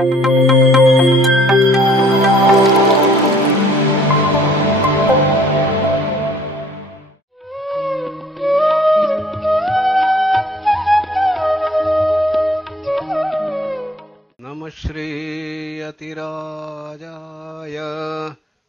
श्रीयतिराजाय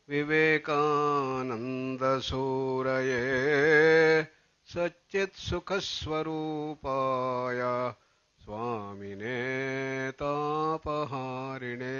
विवेकानन्दसूरये सच्चित्सुखस्वरूपाय स्वामिने तापहारिणे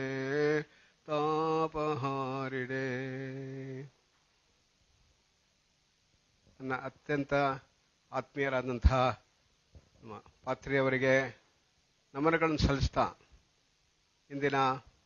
ತಾಪಹಾರಿಡೆ ನನ್ನ ಅತ್ಯಂತ ಆತ್ಮೀಯರಾದಂತಹ ನಮ್ಮ ಪಾತ್ರಿಯವರಿಗೆ ನಮನಗಳನ್ನು ಸಲ್ಲಿಸ್ತಾ ಇಂದಿನ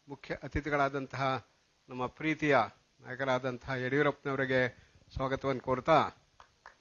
ಮುಖ್ಯ ಅತಿಥಿಗಳಾದಂತಹ ನಮ್ಮ ಪ್ರೀತಿಯ ನಾಯಕರಾದಂತಹ ಯಡಿಯೂರಪ್ಪನವರಿಗೆ ಸ್ವಾಗತವನ್ನು ಕೋರ್ತಾ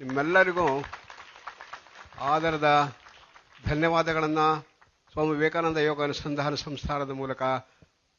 ನಿಮ್ಮೆಲ್ಲರಿಗೂ ಆದರದ ಧನ್ಯವಾದಗಳನ್ನು ಸ್ವಾಮಿ ವಿವೇಕಾನಂದ ಯೋಗ ಅನುಸಂಧಾನ ಸಂಸ್ಥಾನದ ಮೂಲಕ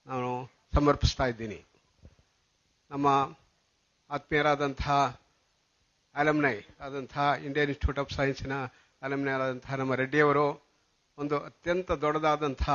ನಾನು ಸಮರ್ಪಿಸ್ತಾ ಇದ್ದೀನಿ. ನಮ್ಮ ಆತ್ಮೀಯರಾದಂಥ ಅಲಮ್ನೈ ಆದಂಥ ಇಂಡಿಯನ್ ಇನ್ಸ್ಟಿಟ್ಯೂಟ್ ಆಫ್ ಸೈನ್ಸಿನ ಅಲಮ್ನೈ ಆದಂಥ ನಮ್ಮ ರೆಡ್ಡಿಯವರು ಒಂದು ಅತ್ಯಂತ ದೊಡ್ಡದಾದಂಥ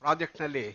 ಪ್ರಾಜೆಕ್ಟ್ನಲ್ಲಿ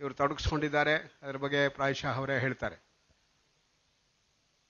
ಇವರು ತೊಡಗಿಸ್ಕೊಂಡಿದ್ದಾರೆ. ಅದರ ಬಗ್ಗೆ ಪ್ರಾಯಶಃ ಅವರೇ ಹೇಳ್ತಾರೆ.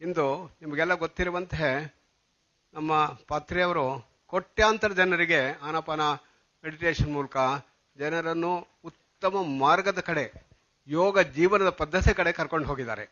ಇಂದು ನಿಮಗೆಲ್ಲ ಗೊತ್ತಿರುವಂತೆ ನಮ್ಮ ಪಾತ್ರೆಯವರು ಕೋಟ್ಯಾಂತರ ಜನರಿಗೆ ಆನಪಾನ ಮೆಡಿಟೇಷನ್ ಮೂಲಕ ಜನರನ್ನು ಉತ್ತಮ ಮಾರ್ಗದ ಕಡೆ, ಯೋಗ ಜೀವನದ ಪದ್ಧತಿ ಕಡೆ ಕರ್ಕೊಂಡು ಹೋಗಿದ್ದಾರೆ.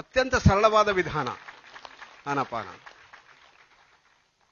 ಅತ್ಯಂತ ಸರಳವಾದ ವಿಧಾನ ಆನಪಾನ.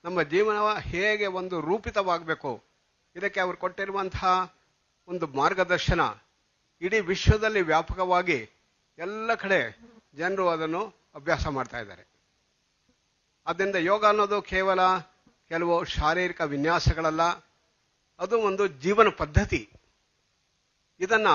ನಮ್ಮ ಜೀವನ ಹೇಗೆ ಒಂದು ರೂಪಿತವಾಗಬೇಕು, ಇದಕ್ಕೆ ಅವರು ಕೊಟ್ಟಿರುವಂತಹ ಒಂದು ಮಾರ್ಗದರ್ಶನ ಇಡೀ ವಿಶ್ವದಲ್ಲಿ ವ್ಯಾಪಕವಾಗಿ ಎಲ್ಲ ಕಡೆ ಜನರು ಅದನ್ನು ಅಭ್ಯಾಸ ಮಾಡ್ತಾ ಇದ್ದಾರೆ. ಆದ್ದರಿಂದ ಯೋಗ ಅನ್ನೋದು ಕೇವಲ ಕೆಲವು ಶಾರೀರಿಕ ವಿನ್ಯಾಸಗಳಲ್ಲ, ಅದು ಒಂದು ಜೀವನ ಪದ್ಧತಿ. ಇದನ್ನು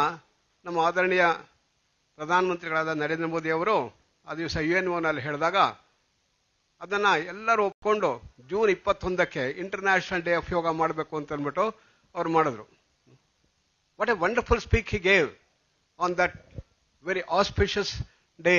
ನಮ್ಮ ಆದರಣೀಯ ಪ್ರಧಾನಮಂತ್ರಿಗಳಾದ ನರೇಂದ್ರ ಮೋದಿ ಅವರು ಆ ದಿವಸ ಯು ಎನ್ ಓನಲ್ಲಿ ಹೇಳಿದಾಗ, ಅದನ್ನು ಎಲ್ಲರೂ ಒಪ್ಕೊಂಡು ಜೂನ್ ಇಪ್ಪತ್ತೊಂದಕ್ಕೆ ಇಂಟರ್ನ್ಯಾಷನಲ್ ಡೇ ಆಫ್ ಯೋಗ ಮಾಡಬೇಕು ಅಂತ ಅಂದ್ಬಿಟ್ಟು ಅವ್ರು ಮಾಡಿದ್ರು. What a wonderful speak he gave on that very auspicious day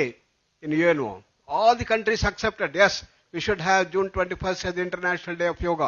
in U N O all the countries accepted as We should have June twenty first as International Day of yoga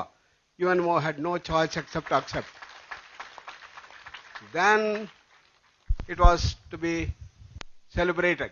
U N O had no choice except accept then it was to be celebrated.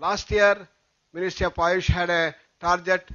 Last year, Ministry of Ayush had a target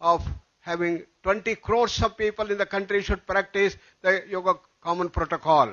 of having 20 crores of people in the country should practice the Yoga Common Protocol,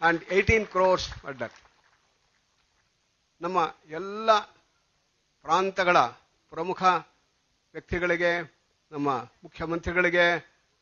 and 18 crores were done. ನಮ್ಮ ಎಲ್ಲ ಪ್ರಾಂತಗಳ ಪ್ರಮುಖ ವ್ಯಕ್ತಿಗಳಿಗೆ, ನಮ್ಮ ಮುಖ್ಯಮಂತ್ರಿಗಳಿಗೆ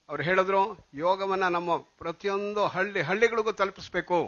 ಅವ್ರು ಹೇಳಿದ್ರು, ಯೋಗವನ್ನು ನಮ್ಮ ಪ್ರತಿಯೊಂದು ಹಳ್ಳಿ ಹಳ್ಳಿಗಳಿಗೂ ತಲುಪಿಸ್ಬೇಕು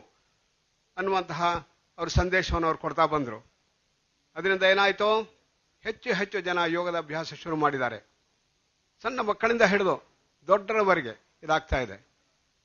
ಅನ್ನುವಂತಹ ಅವ್ರ ಸಂದೇಶವನ್ನು ಅವ್ರು ಕೊಡ್ತಾ ಬಂದರು. ಅದರಿಂದ ಏನಾಯಿತು? ಹೆಚ್ಚು ಹೆಚ್ಚು ಜನ ಯೋಗದ ಅಭ್ಯಾಸ ಶುರು ಮಾಡಿದ್ದಾರೆ. ಸಣ್ಣ ಮಕ್ಕಳಿಂದ ಹಿಡಿದು ದೊಡ್ಡರವರೆಗೆ ಇದಾಗ್ತಾ ಇದೆ.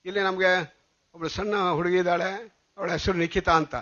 ಇಲ್ಲಿ ನಮಗೆ ಒಬ್ಬಳು ಸಣ್ಣ ಹುಡುಗಿ ಇದ್ದಾಳೆ, ಅವಳ ಹೆಸರು ನಿಖಿತಾ ಅಂತ.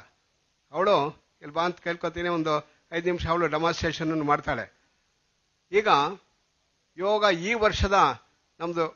ಅವಳು ಇಲ್ಲಿ ಬಾ ಅಂತ ಕೇಳ್ಕೊತೀನಿ, ಒಂದು ಐದು ನಿಮಿಷ ಅವಳು ಡೆಮಾನ್ಸ್ಟ್ರೇಷನ್ ಮಾಡ್ತಾಳೆ. ಈಗ ಯೋಗ ಈ ವರ್ಷದ ನಮ್ಮದು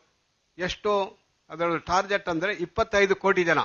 ಎಷ್ಟು ಅದರ ಟಾರ್ಗೆಟ್ ಅಂದ್ರೆ ಇಪ್ಪತ್ತೈದು ಕೋಟಿ ಜನ.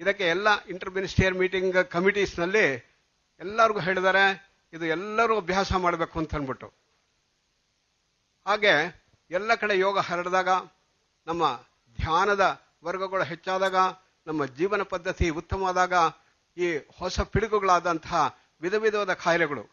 ಇದಕ್ಕೆ ಎಲ್ಲ ಇಂಟರ್ ಮಿನಿಸ್ಟಿಯರ್ ಮೀಟಿಂಗ್ ಕಮಿಟೀಸ್ನಲ್ಲಿ ಎಲ್ಲರಿಗೂ ಹೇಳಿದ್ದಾರೆ, ಇದು ಎಲ್ಲರೂ ಅಭ್ಯಾಸ ಮಾಡಬೇಕು ಅಂತ ಅಂದ್ಬಿಟ್ಟು. ಹಾಗೆ ಎಲ್ಲ ಕಡೆ ಯೋಗ ಹರಡಿದಾಗ, ನಮ್ಮ ಧ್ಯಾನದ ವರ್ಗಗಳು ಹೆಚ್ಚಾದಾಗ, ನಮ್ಮ ಜೀವನ ಪದ್ಧತಿ ಉತ್ತಮವಾದಾಗ, ಈ ಹೊಸ ಪಿಡುಗುಗಳಾದಂತಹ ವಿಧ ವಿಧವಾದ ಕಾಯಿಲೆಗಳು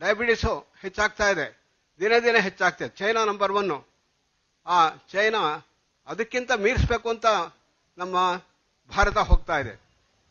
ಡಯಾಬಿಟಿಸು ಹೆಚ್ಚಾಗ್ತಾ ಇದೆ. ದಿನೇ ದಿನೇ ಹೆಚ್ಚಾಗ್ತದೆ. ಚೈನಾ ನಂಬರ್ ಒನ್ನು ಆ ಚೈನಾ ಅದಕ್ಕಿಂತ ಮೀರಿಸಬೇಕು ಅಂತ ನಮ್ಮ ಭಾರತ ಹೋಗ್ತಾ ಇದೆ.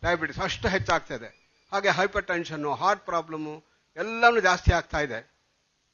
ಡಯಾಬಿಟಿಸ್ ಅಷ್ಟು ಹೆಚ್ಚಾಗ್ತಾ ಇದೆ ಹಾಗೆ ಹೈಪರ್ ಟೆನ್ಷನ್ನು ಹಾರ್ಟ್ ಪ್ರಾಬ್ಲಮ್ಮು ಎಲ್ಲವೂ ಜಾಸ್ತಿ ಆಗ್ತಾ ಇದೆ.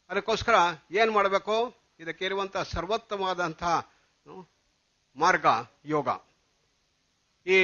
ಅದಕ್ಕೋಸ್ಕರ ಏನು ಮಾಡಬೇಕು? ಇದಕ್ಕೆ ಇರುವಂಥ ಸರ್ವೋತ್ತಮವಾದಂತಹ ಮಾರ್ಗ ಯೋಗ. ಈ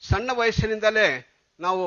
ಸಣ್ಣ ವಯಸ್ಸಿನಿಂದಲೇ ನಾವು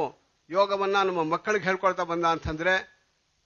ಯೋಗವನ್ನು ನಮ್ಮ ಮಕ್ಕಳಿಗೆ ಹೇಳ್ಕೊಳ್ತಾ ಬಂದ ಅಂತಂದರೆ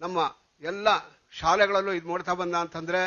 ನಮ್ಮ ಎಲ್ಲ ಶಾಲೆಗಳಲ್ಲೂ ಇದು ಮಾಡ್ತಾ ಬಂದ ಅಂತಂದರೆ,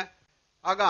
ಆಗ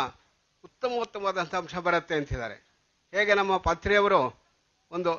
ಉತ್ತಮ ಉತ್ತಮವಾದಂಥ ಅಂಶ ಬರುತ್ತೆ ಅಂತಿದ್ದಾರೆ ಹೇಗೆ ನಮ್ಮ ಪತ್ರಿಯವರು ಒಂದು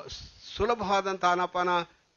ಸುಲಭವಾದಂಥ ಅನಪಾನ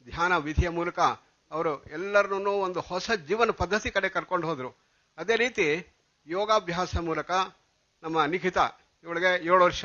ಧ್ಯಾನ ವಿಧಿಯ ಮೂಲಕ ಅವರು ಎಲ್ಲರನ್ನೂ ಒಂದು ಹೊಸ ಜೀವನ ಪದ್ಧತಿ ಕಡೆ ಕರ್ಕೊಂಡು ಹೋದರು. ಅದೇ ರೀತಿ ಯೋಗಾಭ್ಯಾಸ ಮೂಲಕ ನಮ್ಮ ನಿಖಿತ, ಇವಳಿಗೆ ಏಳು ವರ್ಷ.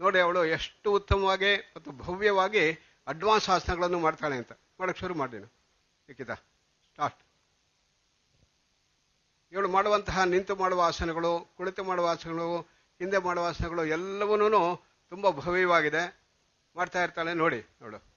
ನೋಡಿ ಅವಳು ಎಷ್ಟು ಉತ್ತಮವಾಗಿ ಮತ್ತು ಭವ್ಯವಾಗಿ ಅಡ್ವಾನ್ಸ್ ಆಸನಗಳನ್ನು ಮಾಡ್ತಾಳೆ ಅಂತ. ಮಾಡೋಕ್ಕೆ ಶುರು ಮಾಡಿ ನಿಖಿತ ನಿಖಿತಾ, ಸ್ಟಾರ್ಟ್. ಇವಳು ಮಾಡುವಂತಹ ನಿಂತು ಮಾಡುವ ಆಸನಗಳು, ಕುಳಿತು ಮಾಡುವ ಆಸನಗಳು, ಹಿಂದೆ ಮಾಡುವ ಆಸನಗಳು ಎಲ್ಲವನ್ನೂ ತುಂಬ ಭವ್ಯವಾಗಿದೆ. ಮಾಡ್ತಾ ಇರ್ತಾಳೆ, ನೋಡಿ, ನೋಡು.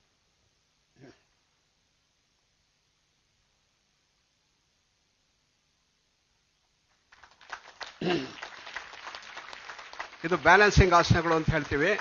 ಇದು ಬ್ಯಾಲೆನ್ಸಿಂಗ್ ಆಸನಗಳು ಅಂತ ಹೇಳ್ತೀವಿ.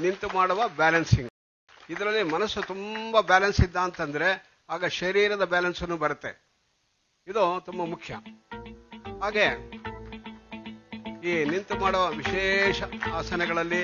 ನಿಂತು ಮಾಡುವ ಬ್ಯಾಲೆನ್ಸಿಂಗ್ ಇದರಲ್ಲಿ ಮನಸ್ಸು ತುಂಬ ಬ್ಯಾಲೆನ್ಸ್ ಇದ್ದ ಅಂತಂದ್ರೆ, ಆಗ ಶರೀರದ ಬ್ಯಾಲೆನ್ಸನ್ನು ಬರುತ್ತೆ. ಇದು ತುಂಬ ಮುಖ್ಯ. ಹಾಗೆ ಈ ನಿಂತು ಮಾಡುವ ವಿಶೇಷ ಆಸನಗಳಲ್ಲಿ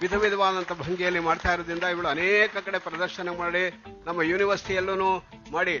ವಿಧ ವಿಧವಾದಂಥ ಭಂಗಿಯಲ್ಲಿ ಮಾಡ್ತಾ ಇರೋದ್ರಿಂದ ಇವಳು ಅನೇಕ ಕಡೆ ಪ್ರದರ್ಶನ ಮಾಡಿ ನಮ್ಮ ಯೂನಿವರ್ಸಿಟಿಯಲ್ಲೂ ಮಾಡಿ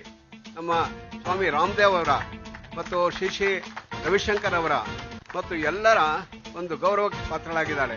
ನಮ್ಮ ಸ್ವಾಮಿ ರಾಮದೇವ್ ಅವರ ಮತ್ತು ಶ್ರೀ ಶ್ರೀ ರವಿಶಂಕರ್ ಅವರ ಮತ್ತು ಎಲ್ಲರ ಒಂದು ಗೌರವಕ್ಕೆ ಪಾತ್ರಳಾಗಿದ್ದಾಳೆ.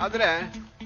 ಆದರೆ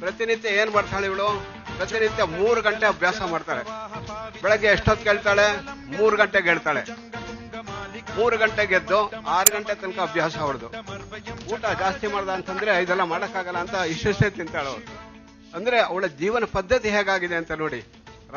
ಪ್ರತಿನಿತ್ಯ ಏನು ಮಾಡ್ತಾಳೆ ಇವಳು? ಪ್ರತಿನಿತ್ಯ ಮೂರು ಗಂಟೆ ಅಭ್ಯಾಸ ಮಾಡ್ತಾಳೆ. ಬೆಳಗ್ಗೆ ಎಷ್ಟೊತ್ತು ಕೇಳ್ತಾಳೆ? ಮೂರು ಗಂಟೆಗೆ ಹೇಳ್ತಾಳೆ. ಮೂರು ಗಂಟೆಗೆ ಎದ್ದು ಆರು ಗಂಟೆ ತನಕ ಅಭ್ಯಾಸ ಹೊಡೆದು ಊಟ ಜಾಸ್ತಿ ಮಾಡ್ದ ಅಂತಂದ್ರೆ ಇದೆಲ್ಲ ಮಾಡೋಕ್ಕಾಗಲ್ಲ ಅಂತ ಇಷ್ಟೇ ತಿಂತಾಳು ಅಂದ್ರೆ ಅವಳ ಜೀವನ ಪದ್ಧತಿ ಹೇಗಾಗಿದೆ ಅಂತ ನೋಡಿ.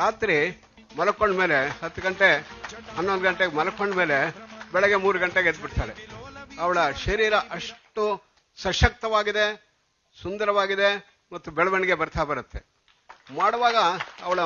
ರಾತ್ರಿ ಮಲ್ಕೊಂಡ್ಮೇಲೆ ಹತ್ತು ಗಂಟೆ, ಹನ್ನೊಂದು ಗಂಟೆಗೆ ಮಲ್ಕೊಂಡ್ಮೇಲೆ ಬೆಳಗ್ಗೆ ಮೂರು ಗಂಟೆಗೆ ಎದ್ಬಿಡ್ತಾಳೆ. ಅವಳ ಶರೀರ ಅಷ್ಟು ಸಶಕ್ತವಾಗಿದೆ, ಸುಂದರವಾಗಿದೆ ಮತ್ತು ಬೆಳವಣಿಗೆ ಬರ್ತಾ ಬರುತ್ತೆ. ಮಾಡುವಾಗ ಅವಳ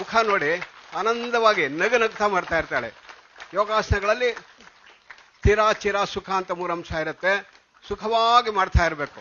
ಮುಖ ನೋಡಿ ಆನಂದವಾಗಿ ನಗು ನಗ್ತಾ ಮಾಡ್ತಾ ಇರ್ತಾಳೆ. ಯೋಗಾಸನಗಳಲ್ಲಿ ಸ್ಥಿರ ಚಿರ ಸುಖ ಅಂತ ಮೂರು ಅಂಶ ಇರುತ್ತೆ. ಸುಖವಾಗಿ ಮಾಡ್ತಾ ಇರಬೇಕು.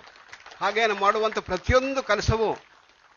ಹಾಗೆ ನಾವು ಮಾಡುವಂಥ ಪ್ರತಿಯೊಂದು ಕೆಲಸವೂ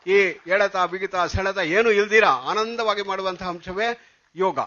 ಈ ಎಳೆತ ಬಿಗಿತ, ಸೆಳೆತ ಏನು ಇಲ್ದಿರ ಆನಂದವಾಗಿ ಮಾಡುವಂಥ ಅಂಶವೇ ಯೋಗ.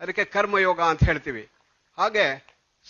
ಅದಕ್ಕೆ ಕರ್ಮ ಯೋಗ ಅಂತ ಹೇಳ್ತೀವಿ. ಹಾಗೆ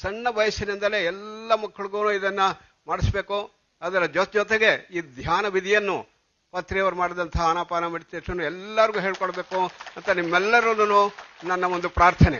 ಸಣ್ಣ ವಯಸ್ಸಿನಿಂದಲೇ ಎಲ್ಲ ಮಕ್ಕಳಿಗೂ ಇದನ್ನು ಮಾಡಿಸ್ಬೇಕು. ಅದರ ಜೊತೆ ಜೊತೆಗೆ ಈ ಧ್ಯಾನ ವಿಧಿಯನ್ನು ಪತ್ರಿಯವರು ಮಾಡಿದಂಥ ಆನಾಪಾನ ಮೆಡಿಟೇಷನ್ ಎಲ್ಲರಿಗೂ ಹೇಳ್ಕೊಡ್ಬೇಕು ಅಂತ ನಿಮ್ಮೆಲ್ಲರೂ ನನ್ನ ಒಂದು ಪ್ರಾರ್ಥನೆ.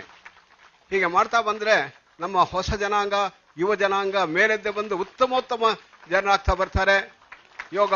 ಹೀಗೆ ಮಾಡ್ತಾ ಬಂದ್ರೆ ನಮ್ಮ ಹೊಸ ಜನಾಂಗ, ಯುವ ಜನಾಂಗ ಮೇಲೆದ್ದೆ ಬಂದು ಉತ್ತಮೋತ್ತಮ ಜನರಾಗ್ತಾ ಬರ್ತಾರೆ. ಯೋಗ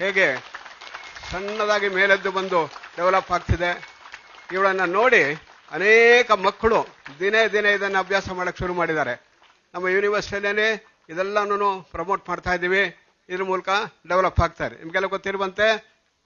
ಹೇಗೆ ಸಣ್ಣದಾಗಿ ಮೇಲೆದ್ದು ಬಂದು ಡೆವಲಪ್ ಆಗ್ತಿದೆ. ಇವುಗಳನ್ನು ನೋಡಿ ಅನೇಕ ಮಕ್ಕಳು ದಿನೇ ದಿನೇ ಇದನ್ನು ಅಭ್ಯಾಸ ಮಾಡೋಕ್ಕೆ ಶುರು ಮಾಡಿದ್ದಾರೆ. ನಮ್ಮ ಯೂನಿವರ್ಸಿಟಿಯಲ್ಲಿ ಇದೆಲ್ಲನೂ ಪ್ರಮೋಟ್ ಮಾಡ್ತಾ ಇದ್ದೀವಿ. ಇದ್ರ ಮೂಲಕ ಡೆವಲಪ್ ಆಗ್ತಾರೆ ನಿಮಗೆಲ್ಲ ಗೊತ್ತಿರುವಂತೆ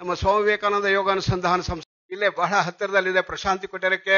ನಮ್ಮ ಸ್ವಾಮಿ ವಿವೇಕಾನಂದ ಯೋಗ ಅನುಸಂಧಾನ ಸಂಸ್ಥೆ ಇಲ್ಲೇ ಬಹಳ ಹತ್ತಿರದಲ್ಲಿದೆ ಪ್ರಶಾಂತಿ ಕುಟೀರಕ್ಕೆ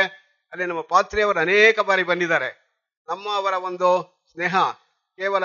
ಅಲ್ಲಿ ನಮ್ಮ ಪಾತ್ರಿಯವರು ಅನೇಕ ಬಾರಿ ಬಂದಿದ್ದಾರೆ. ನಮ್ಮ ಅವರ ಒಂದು ಸ್ನೇಹ ಕೇವಲ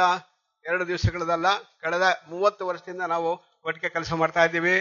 ಎರಡು ದಿವಸಗಳದಲ್ಲ, ಕಳೆದ ಮೂವತ್ತು ವರ್ಷದಿಂದ ನಾವು ಒಟ್ಟಿಗೆ ಕೆಲಸ ಮಾಡ್ತಾ ಇದ್ದೀವಿ.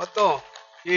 ಮತ್ತು ಈ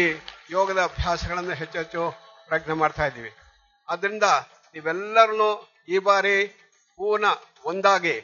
ಯೋಗದ ಅಭ್ಯಾಸಗಳನ್ನು ಹೆಚ್ಚು ಹೆಚ್ಚು ಪ್ರಯತ್ನ ಮಾಡ್ತಾ ಇದ್ದೀವಿ. ಆದ್ರಿಂದ ನೀವೆಲ್ಲರೂ ಈ ಬಾರಿ ಪೂರ್ಣ ಒಂದಾಗಿ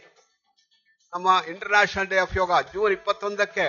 ನಮ್ಮ international day of yoga June ಇಪ್ಪತ್ತೊಂದಕ್ಕೆ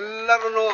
ಎಲ್ಲರೂ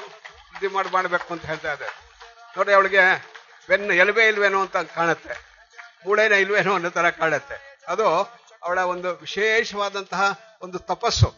ಸುದ್ದಿ ಮಾಡಿ ಮಾಡಬೇಕು ಅಂತ ಹೇಳ್ತಾ ಇದ್ದಾರೆ. ನೋಡಿ ಅವಳಿಗೆ ಬೆನ್ನು ಎಲುಬೆ ಇಲ್ವೇನೋ ಅಂತ ಕಾಣುತ್ತೆ. ಮೂಳೆನ ಇಲ್ವೇನೋ ಅನ್ನೋ ತರ ಕಾಣುತ್ತೆ. ಅದು ಅವಳ ಒಂದು ವಿಶೇಷವಾದಂತಹ ಒಂದು ತಪಸ್ಸು.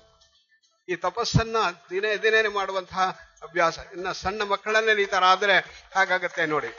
ಈ ತಪಸ್ಸನ್ನ ದಿನೇ ದಿನೇ ಮಾಡುವಂತಹ ಅಭ್ಯಾಸ. ಇನ್ನ ಸಣ್ಣ ಮಕ್ಕಳನ್ನೇ ಈ ತರ ಆದ್ರೆ ಹಾಗಾಗತ್ತೆ ನೋಡಿ.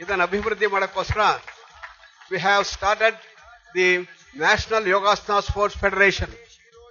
ಇದನ್ನು ಅಭಿವೃದ್ಧಿ ಮಾಡೋಕ್ಕೋಸ್ಕರ we have started the national yogasana sports federation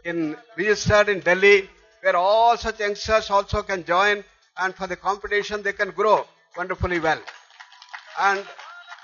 in registered in Delhi where all such youngsters also can join and for the competition they can grow wonderfully well and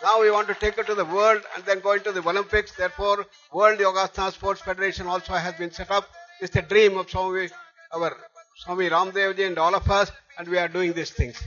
now we want to take it to the world and then go into the Olympics. Therefore, World Yogasana Sports Federation also has been set up. It's the dream of Swami, our Swami Ramdevji and all of us, and we are doing these things.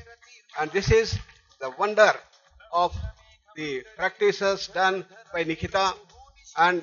And this is the wonder of the practices done by Nikita. And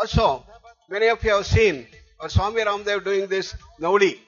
also, many of you have seen our Swami Ramdev doing this Nauli.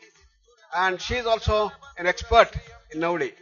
And she is also an expert in Nauli.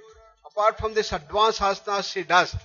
Apart from this advanced asanas she does,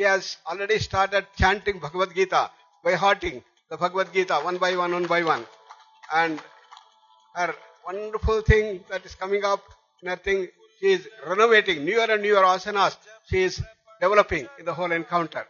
she has already started chanting Bhagavad Gita by hearting the Bhagavad Gita one by one, one by one. And her wonderful thing that is coming up in her thing, she is renovating newer and newer asanas. She is developing in the whole encounter.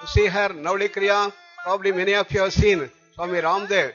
You see her Nauli Kriya, probably many of you have seen Swami Ramdev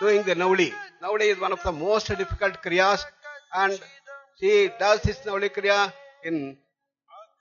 doing the Nauli. Nauli is one of the most difficult Kriyas and she does this Nauli Kriya in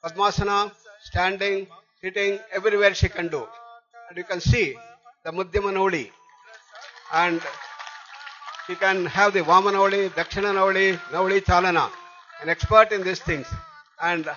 Padmasana, standing, sitting, everywhere she can do. And you can see the Mudyama Nauli. And she can have the Vamana Nauli, Dakshina Nauli, Nauli Chalana. An expert in these things. And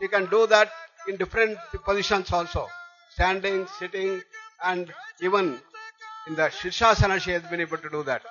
she can do that in different positions also. Standing, sitting, and even in the Shirshasana she has been able to do that.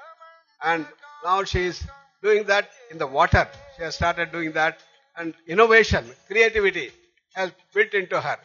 And now she is doing that in the water. She has started doing that. And innovation, creativity has built into her.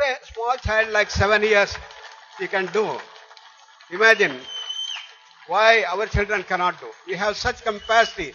A small child like seven years, she can do. Imagine why our children cannot do. We have such capacity.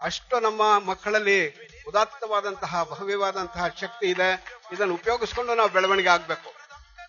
ಅಷ್ಟು ನಮ್ಮ ಮಕ್ಕಳಲ್ಲಿ ಉದಾತ್ತವಾದಂತಹ ಭವ್ಯವಾದಂತಹ ಶಕ್ತಿ ಇದೆ ಇದನ್ನು ಉಪಯೋಗಿಸ್ಕೊಂಡು ನಾವು ಬೆಳವಣಿಗೆ ಆಗಬೇಕು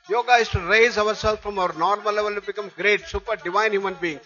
Yoga is to raise ourselves from our normal level to become great, super divine human beings.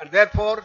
And therefore,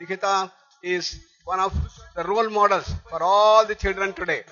Nikita is one of the role models for all the children today.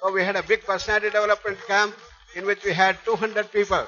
So we had a big personality development camp in which we had 200 people.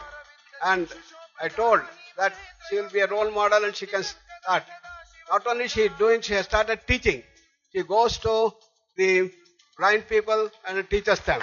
And I told that she will be a role model and she can start. Not only she doing, she has started teaching. She goes to the blind people and teaches them.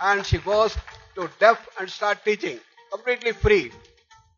And she goes to deaf and start teaching completely free.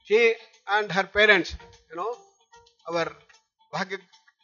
She and her parents, you know, our Bhagya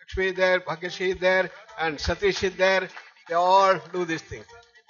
Lakshmi there, Bhagyashri is there, and Satish is there. They all do this thing.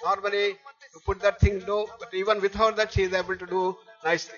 Normally, you put that thing do, but even without that, she is able to do nicely.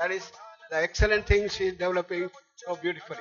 That is the excellent thing she is developing so beautifully.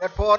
Therefore,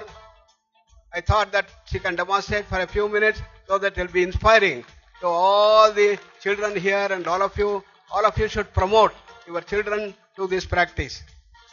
I thought that she can demonstrate for a few minutes so that it will be inspiring to all the children here and all of you. All of you should promote your children to this practice.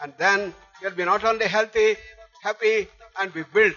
And then you'll be not only healthy, happy, and we build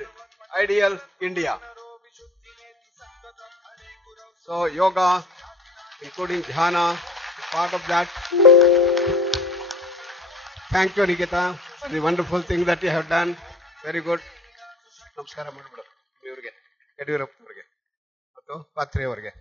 ideal India. So yoga, including dhyana, is part of that. Thank you, Nikita, for the wonderful thing that you have done. Very good. ನಮಸ್ಕಾರ ಮಾಡಿಬಿಡು ಇವರಿಗೆ ಯಡಿಯೂರಪ್ಪನವರಿಗೆ ಮತ್ತು ಪಾತ್ರೆ ಅವರಿಗೆ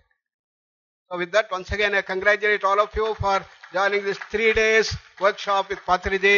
So with that, once again, I congratulate all of you for joining this three days workshop with Patriji.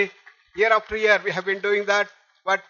Year after year, we have been doing that, but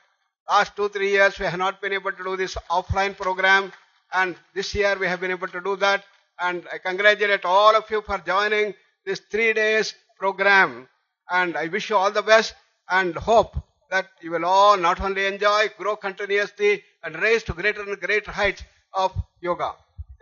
last two, three years, we have not been able to do this offline program, and this year we have been able to do that. And I congratulate all of you for joining this three days program. And I wish you all the best and hope that you will all not only enjoy, grow continuously, and raise to greater and greater heights of yoga.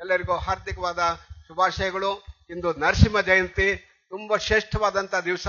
ಎಲ್ಲರಿಗೂ ಹಾರ್ದಿಕವಾದ ಶುಭಾಶಯಗಳು ಇಂದು ನರಸಿಂಹ ಜಯಂತಿ ತುಂಬಾ ಶ್ರೇಷ್ಠವಾದಂತಹ ದಿವಸ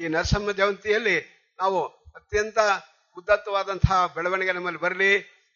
ಈ ನರಸಿಂಹ ಜಯಂತಿಯಲ್ಲಿ ನಾವು ಅತ್ಯಂತ ಉದ್ದತ್ತವಾದಂತಹ ಬೆಳವಣಿಗೆ ನಮ್ಮಲ್ಲಿ ಬರಲಿ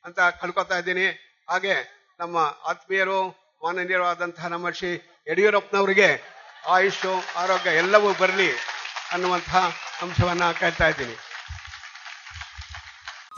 ಅಂತ ಕಳ್ಕೊತಾ ಇದ್ದೀನಿ. ಹಾಗೆ ನಮ್ಮ ಆತ್ಮೀಯರು ಮಾನನೀಯರಾದಂತಹ ನಮ್ಮ ಶ್ರೀ ಯಡಿಯೂರಪ್ಪನವರಿಗೆ ಆಯುಷು, ಆರೋಗ್ಯ ಎಲ್ಲವೂ ಬರಲಿ ಅನ್ನುವಂತಹ ಅಂಶವನ್ನು ಕೇಳ್ತಾ ಇದ್ದೀನಿ.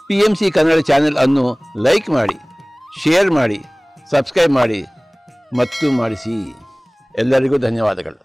P M C Kannada channel ಅನ್ನು ಲೈಕ್ ಮಾಡಿ, ಶೇರ್ ಮಾಡಿ, ಸಬ್ಸ್ಕ್ರೈಬ್ ಮಾಡಿ, ಮತ್ತು ಮಾಡಿಸಿ. ಎಲ್ಲರಿಗೂ ಧನ್ಯವಾದಗಳು.